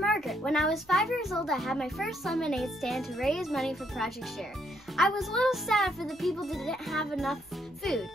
Margaret. When I was five years old, I had my first lemonade stand to raise money for Project Share. I was a little sad for the people that didn't have enough food,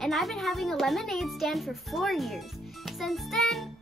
and I've been having a lemonade stand for four years. Since then,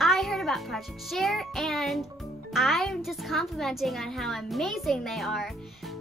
I heard about Project Share, and I'm just complimenting on how amazing they are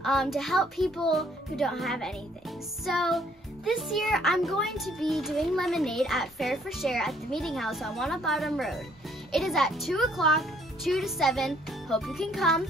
um, to help people who don't have anything. So this year, I'm going to be doing lemonade at Fare for Share at the Meeting House on Walnut Bottom Road. It is at 2 o'clock, 2 to 7. Hope you can come.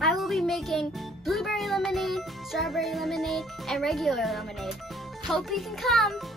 I will be making blueberry lemonade, strawberry lemonade, and regular lemonade. Hope you can come.